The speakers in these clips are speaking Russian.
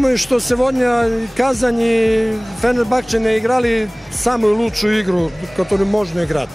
Думаю, что сегодня Казань и Фенербахче не играли самую лучшую игру, которую можно играть.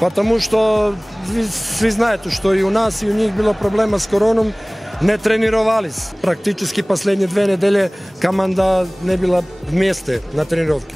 Потому что вы, вы знаете, что и у нас, и у них была проблема с короном. Не тренировались. Практически последние две недели команда не была вместе на тренировке.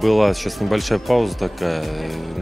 Была сейчас небольшая пауза такая.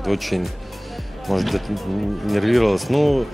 Очень, может нервировалась. Ну,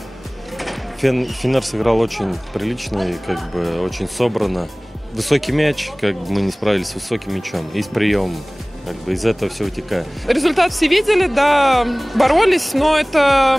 Фен, Финер сыграл очень прилично и как бы очень собрано. Высокий мяч, как бы мы не справились с высоким мячом и с приемом. Как бы из этого все вытекает. Результат все видели, да, боролись, но это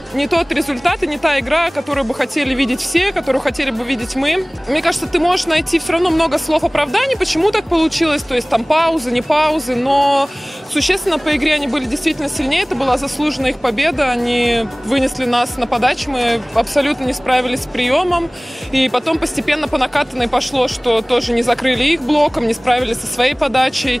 не тот результат и не та игра, которую бы хотели видеть все, которую хотели бы видеть мы. Мне кажется, ты можешь найти все равно много слов оправданий, почему так получилось, то есть там паузы, не паузы, но существенно по игре они были действительно сильнее, это была заслуженная их победа, они вынесли нас на подачу, мы абсолютно не справились с приемом, и потом постепенно по накатанной пошло, что тоже не закрыли их блоком, не справились со своей подачей,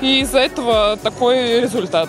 и из-за этого такой результат.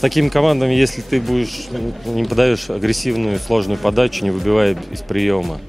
С такими командами, если ты будешь не подаешь агрессивную, сложную подачу, не выбивая из приема,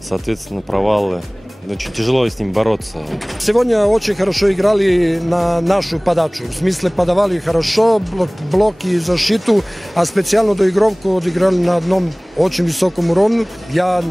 соответственно, провалы. Очень тяжело с ним бороться. Сегодня очень хорошо играли на нашу подачу. В смысле подавали хорошо, блок, блок и защиту, а специально доигровку отыграли на одном очень высоком уровне. Я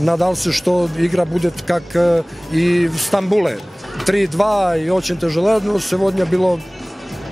надался, что игра будет как э, и в Стамбуле. 3-2 и очень тяжело, но сегодня было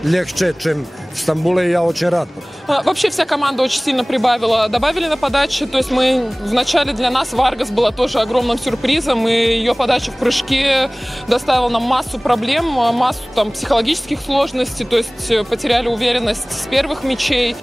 легче, чем в Стамбуле, я очень рад. А, Вообще вся команда очень сильно прибавила. Добавили на подаче, то есть мы вначале для нас Варгас была тоже огромным сюрпризом, и ее подача в прыжке доставила нам массу проблем, массу там психологических сложностей, то есть э, потеряли уверенность с первых мячей.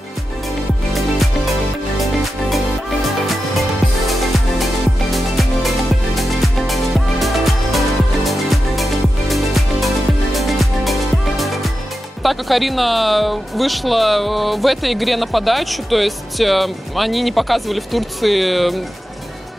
Так как Арина вышла э, в этой игре на подачу, то есть э, они не показывали в Турции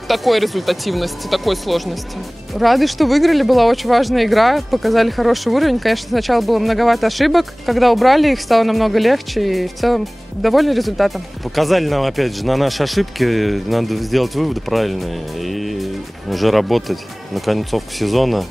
такой результативности, такой сложности. Рады, что выиграли, была очень важная игра, показали хороший уровень. Конечно, сначала было многовато ошибок, когда убрали их, стало намного легче и в целом довольны результатом. Показали нам, опять же, на наши ошибки, надо сделать выводы правильные и уже работать на концовку сезона,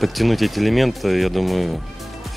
подтянуть эти элементы, я думаю,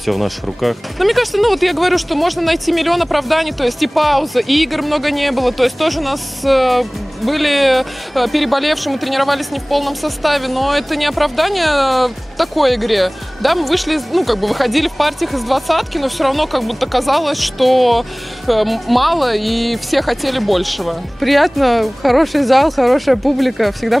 все в наших руках. Но мне кажется, ну вот я говорю, что можно найти миллион оправданий, то есть и пауза, и игр много не было, то есть тоже у нас э, были э, переболевшие, мы тренировались не в полном составе, но это не оправдание э, такой игре. Да, мы вышли, ну как бы выходили в партиях из двадцатки, но все равно как будто казалось, что э, мало и все хотели большего. Приятно, хороший зал, хорошая публика, всегда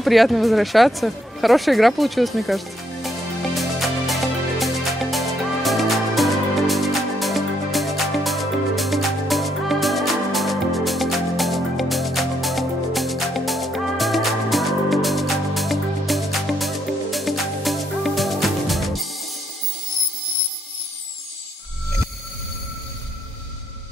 приятно возвращаться. Хорошая игра получилась, мне кажется.